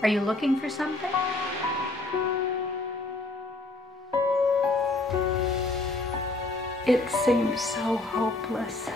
Are you looking for something? It seems so hopeless.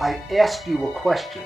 I asked you a question.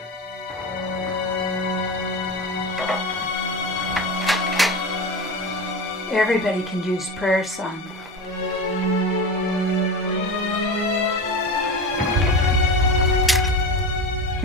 Everybody can use prayer, son.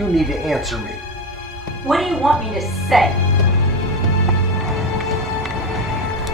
You need to answer me. What do you want me to say?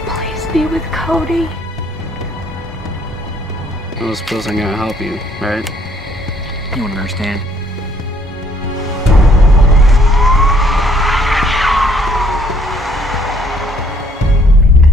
Please be with Cody. Those pills ain't gonna help you, right? You wouldn't understand.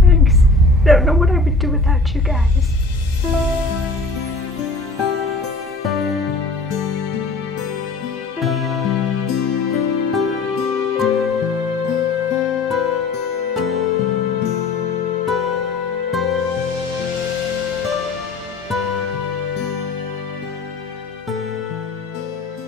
Thanks. I don't know what I would do without you guys.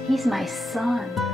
He's my son.